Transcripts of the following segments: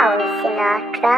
Sinatra.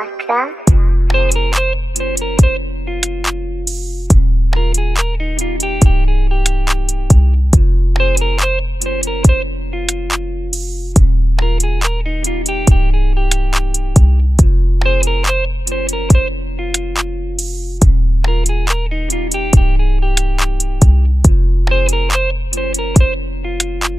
Sinatra.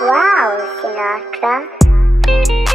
Wow, Sinatra.